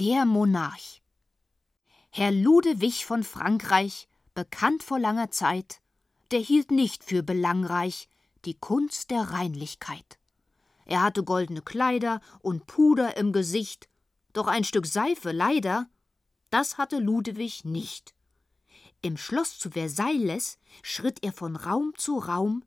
Der Monarch. Herr Ludewig von Frankreich, bekannt vor langer Zeit, der hielt nicht für belangreich die Kunst der Reinlichkeit. Er hatte goldene Kleider und Puder im Gesicht, doch ein Stück Seife leider, das hatte Ludewig nicht. Im Schloss zu Versailles schritt er von Raum zu Raum,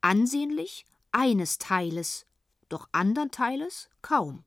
ansehnlich eines Teiles, doch andern Teiles kaum.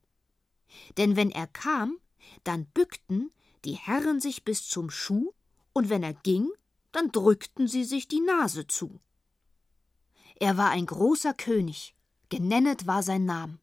Denn wenn er kam, dann bückten die Herren sich bis zum Schuh, und wenn er ging, dann drückten sie sich die Nase zu. Er war ein großer König, genennet war sein Nam,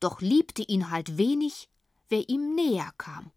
doch liebte ihn halt wenig, wer ihm näher kam.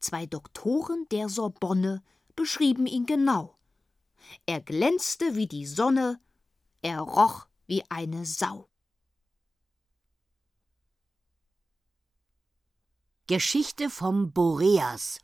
Zwei Doktoren der Sorbonne beschrieben ihn genau. Er glänzte wie die Sonne, er roch wie eine Sau. Geschichte vom Boreas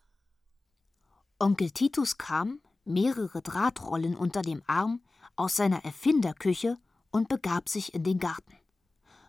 Onkel Titus kam, mehrere Drahtrollen unter dem Arm, aus seiner Erfinderküche und begab sich in den Garten.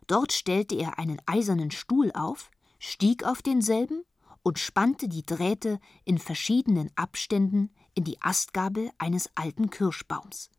Dort stellte er einen eisernen Stuhl auf, stieg auf denselben und spannte die Drähte in verschiedenen Abständen in die Astgabel eines alten Kirschbaums.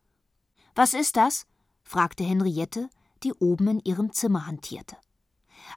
Was ist das? fragte Henriette, die oben in ihrem Zimmer hantierte.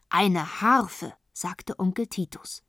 Eine Harfe, sagte Onkel Titus.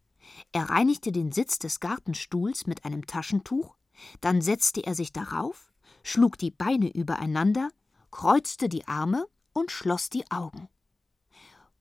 Er reinigte den Sitz des Gartenstuhls mit einem Taschentuch, dann setzte er sich darauf, schlug die Beine übereinander, kreuzte die Arme und schloss die Augen.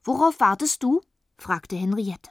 Worauf wartest du? fragte Henriette.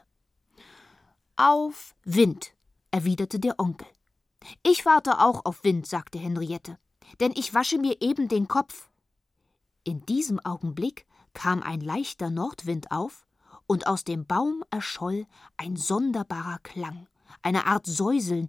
Auf Wind, erwiderte der Onkel. Ich warte auch auf Wind, sagte Henriette, denn ich wasche mir eben den Kopf. In diesem Augenblick kam ein leichter Nordwind auf, und aus dem Baum erscholl ein sonderbarer Klang, eine Art Säuseln,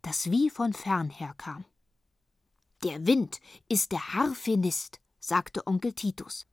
das wie von fern herkam. Der Wind ist der Harfenist, sagte Onkel Titus.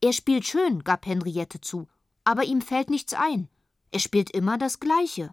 Er spielt schön, gab Henriette zu, aber ihm fällt nichts ein. Er spielt immer das Gleiche.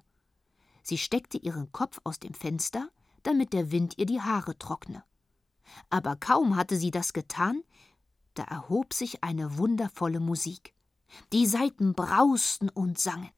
Sie steckte ihren Kopf aus dem Fenster, damit der Wind ihr die Haare trockne. Aber kaum hatte sie das getan, da erhob sich eine wundervolle Musik. Die Saiten brausten und sangen.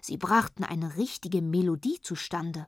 Sie brachten eine richtige Melodie zustande.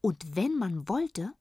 Und wenn man wollte,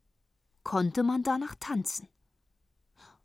konnte man danach tanzen.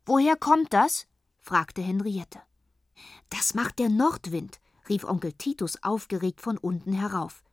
Woher kommt das? fragte Henriette. Das macht der Nordwind, rief Onkel Titus aufgeregt von unten herauf.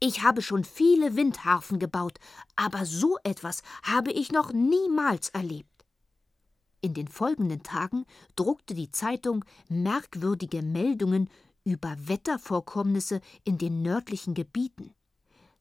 Ich habe schon viele Windharfen gebaut, aber so etwas habe ich noch niemals erlebt. In den folgenden Tagen druckte die Zeitung merkwürdige Meldungen über Wettervorkommnisse in den nördlichen Gebieten.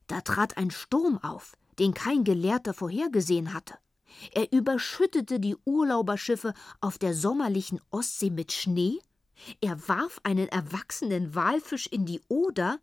Da trat ein Sturm auf, den kein Gelehrter vorhergesehen hatte. Er überschüttete die Urlauberschiffe auf der sommerlichen Ostsee mit Schnee er warf einen erwachsenen Walfisch in die Oder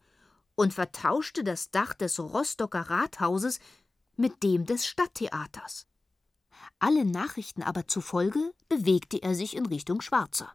und vertauschte das Dach des Rostocker Rathauses mit dem des Stadttheaters. Alle Nachrichten aber zufolge bewegte er sich in Richtung Schwarzer.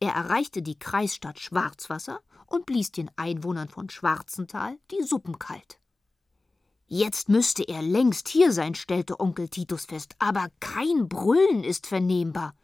Er erreichte die Kreisstadt Schwarzwasser und blies den Einwohnern von Schwarzental die Suppen kalt. Jetzt müsste er längst hier sein, stellte Onkel Titus fest, aber kein Brüllen ist vernehmbar.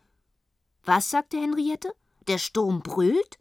Was sagte Henriette? Der Sturm brüllt?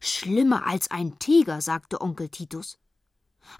Schlimmer als ein Tiger, sagte Onkel Titus.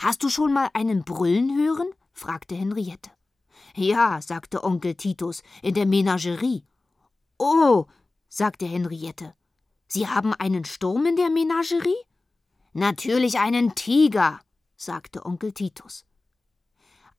Hast du schon mal einen Brüllen hören? fragte Henriette. Ja, sagte Onkel Titus, in der Menagerie. Oh, sagte Henriette. Sie haben einen Sturm in der Menagerie? Natürlich einen Tiger, sagte Onkel Titus.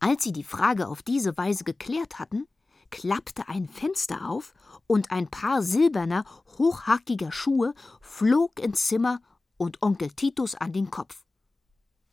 Als sie die Frage auf diese Weise geklärt hatten, klappte ein Fenster auf und ein Paar silberner, hochhackiger Schuhe flog ins Zimmer und Onkel Titus an den Kopf.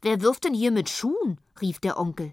Wer wirft denn hier mit Schuhen? rief der Onkel.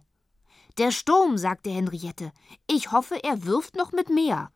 Der Sturm, sagte Henriette. Ich hoffe, er wirft noch mit mehr.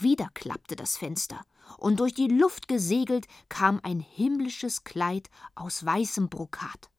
Wieder klappte das Fenster, und durch die Luft gesegelt kam ein himmlisches Kleid aus weißem Brokat.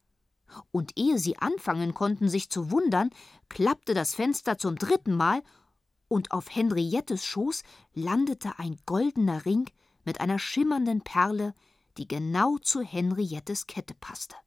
Und ehe sie anfangen konnten, sich zu wundern, klappte das Fenster zum dritten Mal und auf Henriettes Schoß landete ein goldener Ring mit einer schimmernden Perle, die genau zu Henriettes Kette passte.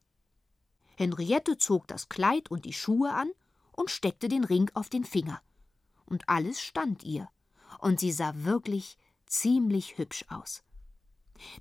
Henriette zog das Kleid und die Schuhe an und steckte den Ring auf den Finger. Und alles stand ihr, und sie sah wirklich ziemlich hübsch aus.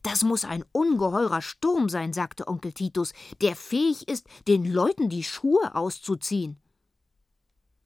Das muss ein ungeheurer Sturm sein, sagte Onkel Titus, der fähig ist, den Leuten die Schuhe auszuziehen.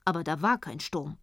Aber da war kein Sturm.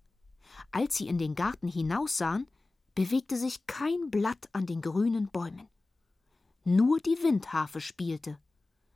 Als sie in den Garten hinaussahen, bewegte sich kein Blatt an den grünen Bäumen. Nur die Windharfe spielte.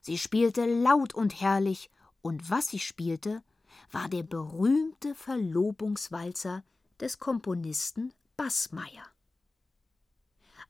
Sie spielte laut und herrlich, und was sie spielte, war der berühmte Verlobungswalzer des Komponisten Bassmeier.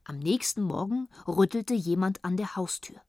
Am nächsten Morgen rüttelte jemand an der Haustür.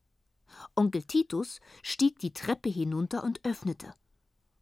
Onkel Titus stieg die Treppe hinunter und öffnete.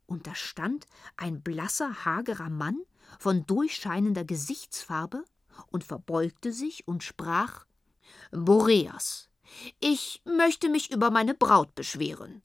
Und da stand ein blasser, hagerer Mann von durchscheinender Gesichtsfarbe und verbeugte sich und sprach Boreas, ich möchte mich über meine Braut beschweren.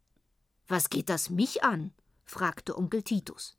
Was geht das mich an? Fragte Onkel Titus.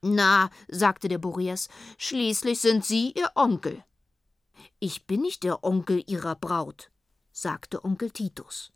Na, sagte der Boreas, schließlich sind Sie Ihr Onkel. Ich bin nicht der Onkel Ihrer Braut, sagte Onkel Titus.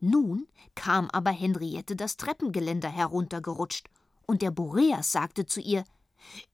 Nun kam aber Henriette das Treppengeländer heruntergerutscht, und der Boreas sagte zu ihr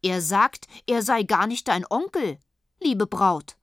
Er sagt, er sei gar nicht dein Onkel, liebe Braut.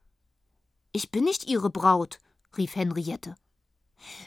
Ich bin nicht Ihre Braut, rief Henriette.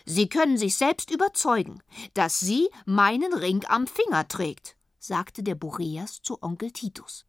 Sie können sich selbst überzeugen, dass sie meinen Ring am Finger trägt, sagte der Boreas zu Onkel Titus.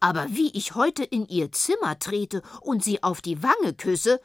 Aber wie ich heute in ihr Zimmer trete und sie auf die Wange küsse,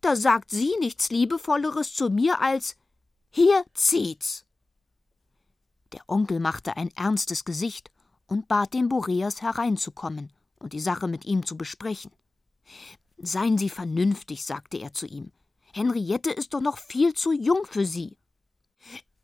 da sagt sie nichts Liebevolleres zu mir als Hier zieht's. Der Onkel machte ein ernstes Gesicht und bat den Boreas hereinzukommen und die Sache mit ihm zu besprechen. Seien Sie vernünftig, sagte er zu ihm. Henriette ist doch noch viel zu jung für Sie.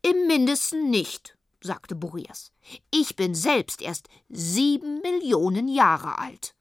Im mindesten nicht, sagte Boreas. Ich bin selbst erst sieben Millionen Jahre alt.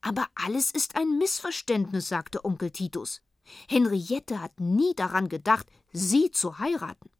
Aber alles ist ein Missverständnis, sagte Onkel Titus. Henriette hat nie daran gedacht, Sie zu heiraten.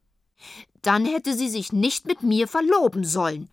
Dann hätte sie sich nicht mit mir verloben sollen,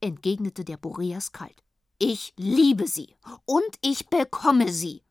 entgegnete der Boreas kalt. Ich liebe sie und ich bekomme sie.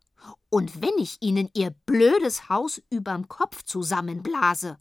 Und wenn ich ihnen ihr blödes Haus überm Kopf zusammenblase.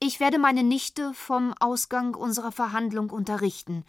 Ich werde meine Nichte vom Ausgang unserer Verhandlung unterrichten,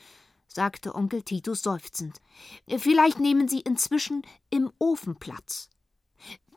sagte Onkel Titus seufzend. Vielleicht nehmen Sie inzwischen im Ofen Platz.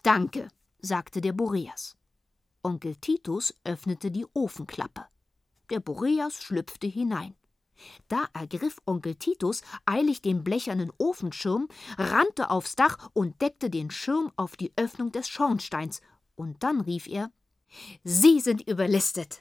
Danke, sagte der Boreas. Onkel Titus öffnete die Ofenklappe. Der Boreas schlüpfte hinein. Da ergriff Onkel Titus eilig den blechernen Ofenschirm, rannte aufs Dach und deckte den Schirm auf die Öffnung des Schornsteins, und dann rief er Sie sind überlistet.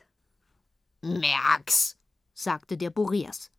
Merk's, sagte der Boreas.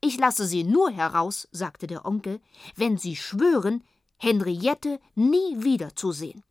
Ich lasse Sie nur heraus, sagte der Onkel, wenn Sie schwören, Henriette nie wiederzusehen.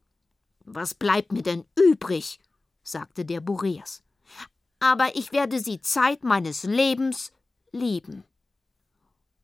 Was bleibt mir denn übrig? sagte der Boreas. Aber ich werde sie Zeit meines Lebens lieben.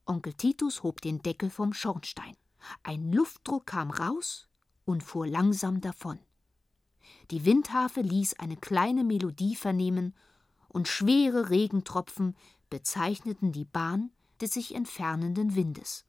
Onkel Titus hob den Deckel vom Schornstein. Ein Luftdruck kam raus und fuhr langsam davon. Die Windharfe ließ eine kleine Melodie vernehmen, und schwere Regentropfen bezeichneten die Bahn des sich entfernenden Windes.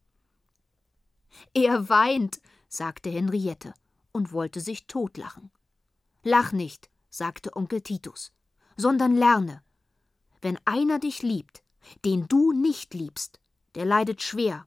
Er weint, sagte Henriette und wollte sich totlachen. Lach nicht, sagte Onkel Titus, sondern lerne. Wenn einer dich liebt, den du nicht liebst, der leidet schwer,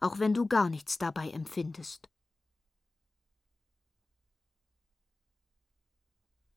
auch wenn du gar nichts dabei empfindest.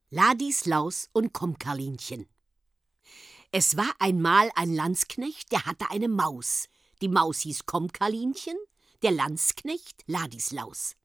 Ladislaus und Kommkarlinchen. Es war einmal ein Landsknecht, der hatte eine Maus. Die Maus hieß Kommkarlinchen, der Landsknecht Ladislaus.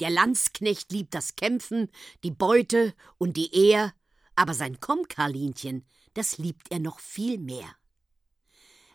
Der Landsknecht liebt das Kämpfen, die Beute und die Ehr, aber sein Kommkarlinchen, das liebt er noch viel mehr.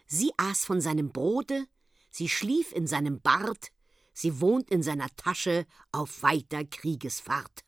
Sie aß von seinem Brote, sie schlief in seinem Bart, sie wohnt in seiner Tasche auf weiter Kriegesfahrt.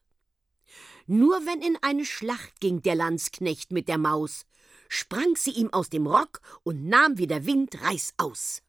Nur wenn in eine Schlacht ging der Landsknecht mit der Maus, sprang sie ihm aus dem Rock und nahm wie der Wind reißaus.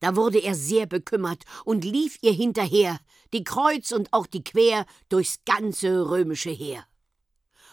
Da wurde er sehr bekümmert und lief ihr hinterher, die kreuz und auch die quer durchs ganze römische Heer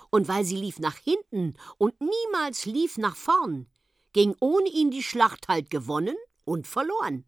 und weil sie lief nach hinten und niemals lief nach vorn, ging ohne ihn die Schlacht halt gewonnen und verloren.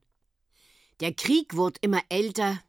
Der Krieg wurde immer älter,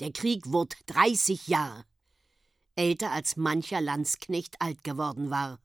der Krieg wurde dreißig Jahre, älter als mancher Landsknecht alt geworden war.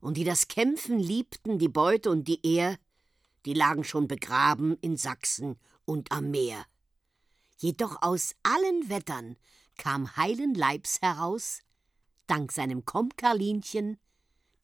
Und die das Kämpfen liebten, die Beute und die Ehr, die lagen schon begraben in Sachsen und am Meer. Jedoch aus allen Wettern kam heilen Leibs heraus, dank seinem Kommkarlinchen,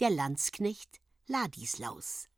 der Landsknecht Ladislaus.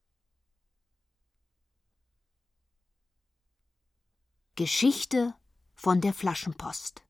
Geschichte von der Flaschenpost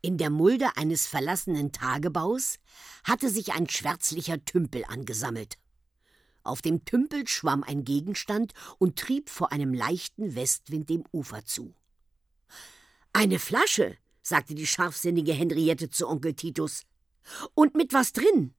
In der Mulde eines verlassenen Tagebaus hatte sich ein schwärzlicher Tümpel angesammelt. Auf dem Tümpel schwamm ein Gegenstand und trieb vor einem leichten Westwind dem Ufer zu. Eine Flasche, sagte die scharfsinnige Henriette zu Onkel Titus. Und mit was drin?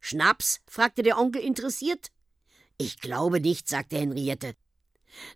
Schnaps? fragte der Onkel interessiert. Ich glaube nicht, sagte Henriette.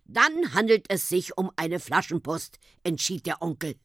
Dann handelt es sich um eine Flaschenpost, entschied der Onkel.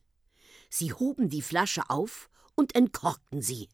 Sie hoben die Flasche auf und entkorkten sie.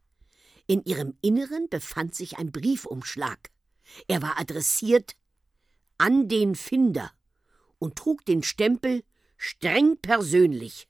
In ihrem Inneren befand sich ein Briefumschlag. Er war adressiert an den Finder und trug den Stempel streng persönlich.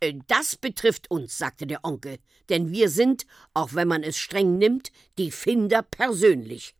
Äh, das betrifft uns, sagte der Onkel, denn wir sind, auch wenn man es streng nimmt, die Finder persönlich.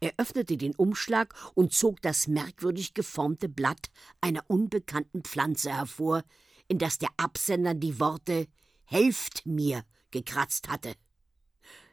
Er öffnete den Umschlag und zog das merkwürdig geformte Blatt einer unbekannten Pflanze hervor, in das der Absender die Worte Helft mir gekratzt hatte.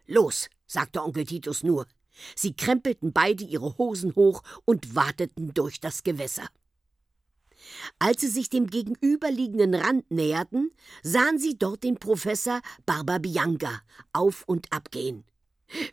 Los, sagte Onkel Titus nur. Sie krempelten beide ihre Hosen hoch und wateten durch das Gewässer. Als sie sich dem gegenüberliegenden Rand näherten, sahen sie dort den Professor Barbabianca auf und ab gehen.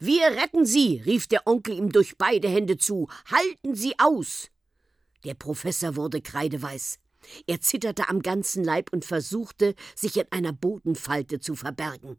Wir retten Sie, rief der Onkel ihm durch beide Hände zu. Halten Sie aus! Der Professor wurde kreideweiß. Er zitterte am ganzen Leib und versuchte, sich in einer Bodenfalte zu verbergen.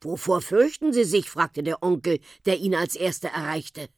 Wovor fürchten Sie sich? fragte der Onkel, der ihn als erster erreichte.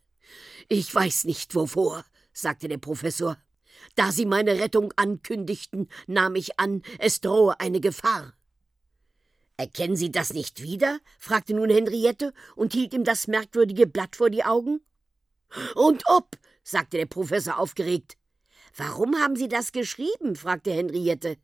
Ich weiß nicht wovor, sagte der Professor. Da Sie meine Rettung ankündigten, nahm ich an, es drohe eine Gefahr. Erkennen Sie das nicht wieder? fragte nun Henriette und hielt ihm das merkwürdige Blatt vor die Augen. Und ob, sagte der Professor aufgeregt. Warum haben Sie das geschrieben? fragte Henriette.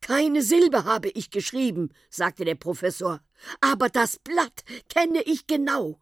Keine Silbe habe ich geschrieben, sagte der Professor, aber das Blatt kenne ich genau.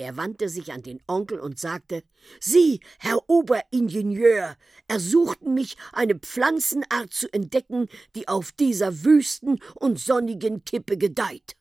Er wandte sich an den Onkel und sagte Sie, Herr Oberingenieur, ersuchten mich, eine Pflanzenart zu entdecken, die auf dieser wüsten und sonnigen Kippe gedeiht.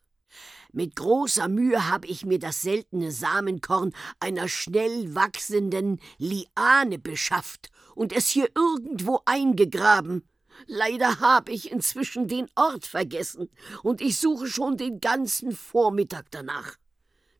Mit großer Mühe habe ich mir das seltene Samenkorn einer schnell wachsenden Liane beschafft und es hier irgendwo eingegraben. Leider habe ich inzwischen den Ort vergessen, und ich suche schon den ganzen Vormittag danach.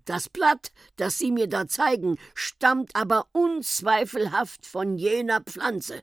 Das Blatt, das Sie mir da zeigen, stammt aber unzweifelhaft von jener Pflanze.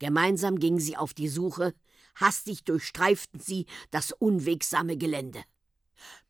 Gemeinsam gingen sie auf die Suche, hastig durchstreiften sie das unwegsame Gelände.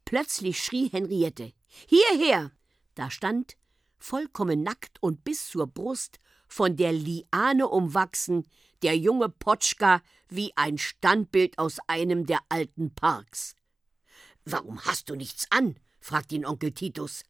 Plötzlich schrie Henriette Hierher. Da stand, vollkommen nackt und bis zur Brust, von der Liane umwachsen, der junge Potschka wie ein Standbild aus einem der alten Parks. Warum hast du nichts an? Fragte ihn Onkel Titus.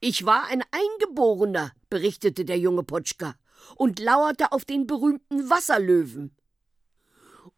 Ich war ein Eingeborener, berichtete der junge Potschka, und lauerte auf den berühmten Wasserlöwen.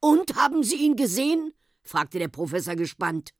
Und haben Sie ihn gesehen? fragte der Professor gespannt.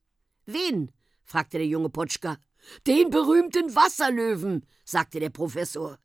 Wen? fragte der junge Potschka. Den berühmten Wasserlöwen, sagte der Professor.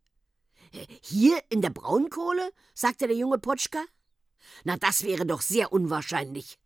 Hier in der Braunkohle? sagte der junge Potschka. Na, das wäre doch sehr unwahrscheinlich.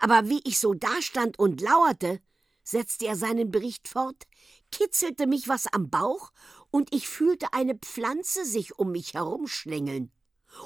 Aber wie ich so dastand und lauerte, setzte er seinen Bericht fort, kitzelte mich was am Bauch, und ich fühlte eine Pflanze sich um mich herumschlängeln.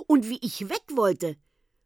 Und wie ich weg wollte,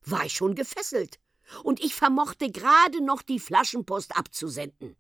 war ich schon gefesselt, und ich vermochte gerade noch die Flaschenpost abzusenden.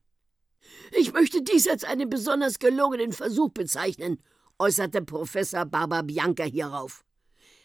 Ich möchte dies als einen besonders gelungenen Versuch bezeichnen, äußerte Professor Barbabianca hierauf.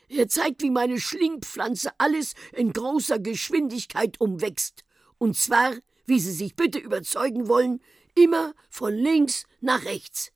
Er zeigt, wie meine Schlingpflanze alles in großer Geschwindigkeit umwächst, und zwar wie Sie sich bitte überzeugen wollen, immer von links nach rechts.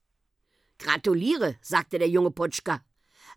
Gratuliere, sagte der junge Potschka.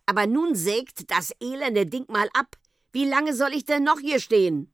Aber nun sägt das elende Ding mal ab. Wie lange soll ich denn noch hier stehen?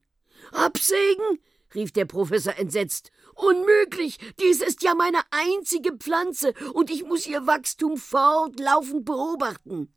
Absägen? rief der Professor entsetzt. Unmöglich! Dies ist ja meine einzige Pflanze, und ich muss ihr Wachstum fortlaufend beobachten.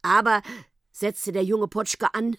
Aber, setzte der junge Potschka an,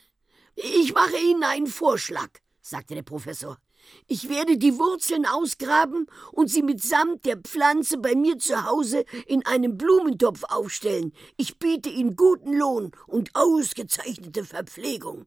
ich mache Ihnen einen Vorschlag, sagte der Professor. Ich werde die Wurzeln ausgraben und sie mitsamt der Pflanze bei mir zu Hause in einem Blumentopf aufstellen. Ich biete Ihnen guten Lohn und ausgezeichnete Verpflegung.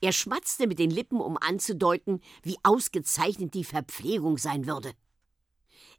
Er schmatzte mit den Lippen, um anzudeuten, wie ausgezeichnet die Verpflegung sein würde.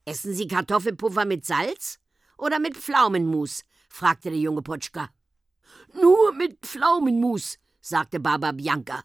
Essen Sie Kartoffelpuffer mit Salz oder mit Pflaumenmus? fragte der junge Potschka. Nur mit Pflaumenmus, sagte Baba Bianca.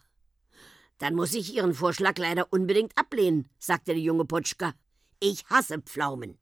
Dann muss ich Ihren Vorschlag leider unbedingt ablehnen, sagte der junge Potschka. Ich hasse Pflaumen.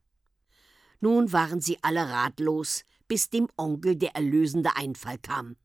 Nun waren sie alle ratlos, bis dem Onkel der erlösende Einfall kam.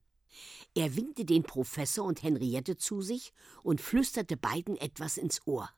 Er winkte den Professor und Henriette zu sich und flüsterte beiden etwas ins Ohr.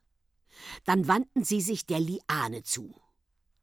Dann wandten sie sich der Liane zu.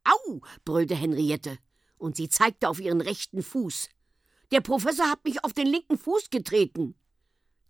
Au! brüllte Henriette, und sie zeigte auf ihren rechten Fuß. Der Professor hat mich auf den linken Fuß getreten.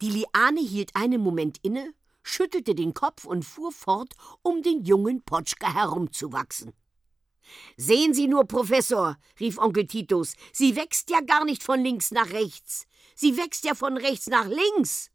Die Liane hielt einen Moment inne, schüttelte den Kopf und fuhr fort, um den jungen Potschka herumzuwachsen. Sehen Sie nur, Professor, rief Onkel Titus, sie wächst ja gar nicht von links nach rechts. Sie wächst ja von rechts nach links.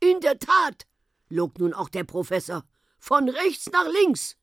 In der Tat, log nun auch der Professor, von rechts nach links.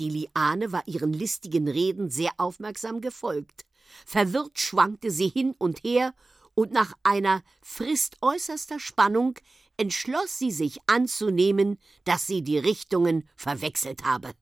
Die Liane war ihren listigen Reden sehr aufmerksam gefolgt. Verwirrt schwankte sie hin und her und nach einer Frist äußerster Spannung entschloss sie sich anzunehmen, dass sie die Richtungen verwechselt habe.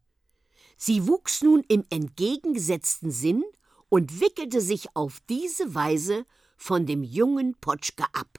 Sie wuchs nun im entgegengesetzten Sinn und wickelte sich auf diese Weise von dem jungen Potschka ab.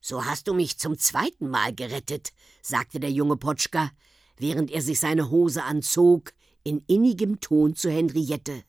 So hast du mich zum zweiten Mal gerettet, sagte der junge Potschka, während er sich seine Hose anzog, in innigem Ton zu Henriette.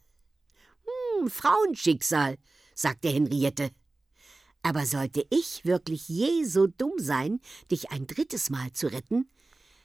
Hm, Frauenschicksal, sagte Henriette. Aber sollte ich wirklich je so dumm sein, dich ein drittes Mal zu retten,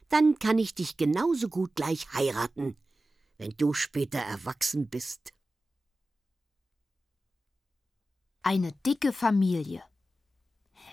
dann kann ich dich genauso gut gleich heiraten, wenn du später erwachsen bist. Eine dicke Familie.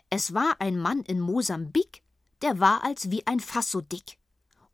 Es war ein Mann in Mosambik, der war als wie ein Fass so dick.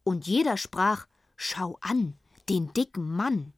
Und jeder sprach: Schau an, den dicken Mann.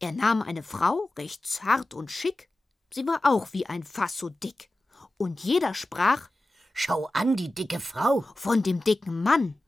Er nahm eine Frau, recht zart und schick, sie war auch wie ein Fass so dick. Und jeder sprach: Schau an, die dicke Frau von dem dicken Mann.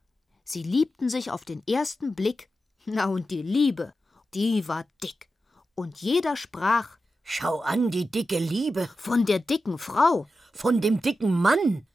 Sie liebten sich auf den ersten Blick, na und die Liebe, die war dick. Und jeder sprach: Schau an, die dicke Liebe von der dicken Frau, von dem dicken Mann.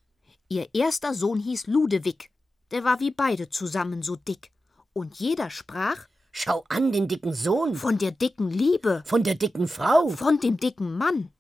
Ihr erster Sohn hieß Ludewig, der war wie beide zusammen so dick. Und jeder sprach: Schau an den dicken Sohn. Von der dicken Liebe. Von der dicken Frau. Von dem dicken Mann.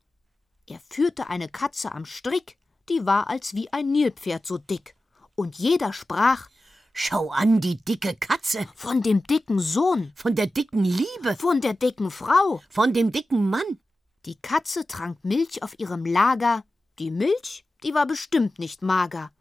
Er führte eine Katze am Strick, die war als wie ein Nilpferd so dick. Und jeder sprach: Schau an die dicke Katze. Von dem dicken Sohn. Von der dicken Liebe. Von der dicken Frau. Von dem dicken Mann. Die Katze trank Milch auf ihrem Lager. Die Milch, die war bestimmt nicht mager.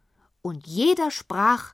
Und jeder sprach: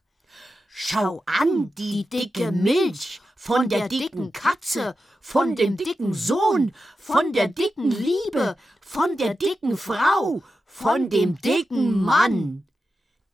Schau an die dicke Milch von der dicken Katze, von dem dicken Sohn, von der dicken Liebe, von der dicken Frau, von dem dicken Mann.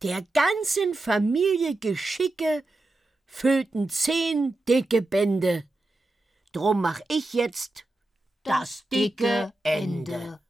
Der ganzen Familie Geschicke füllten zehn dicke Bände. Drum mach ich jetzt das dicke Ende.